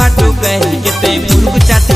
भाटू भाटू के ते मुर्ग चाट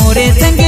मोरे संगे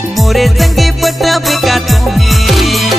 मोरे संगे पटा बिका तुम्हें।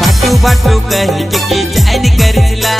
बाटू बाटू कह के की चैन कर दिला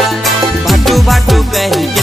बाटू बाटू कह के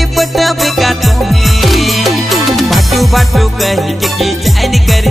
भाटू कही के की चैन कर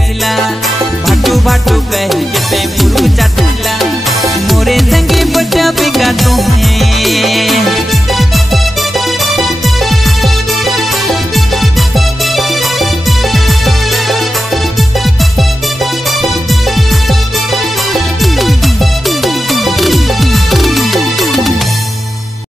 भाटू भाटू कही के चाटू चाट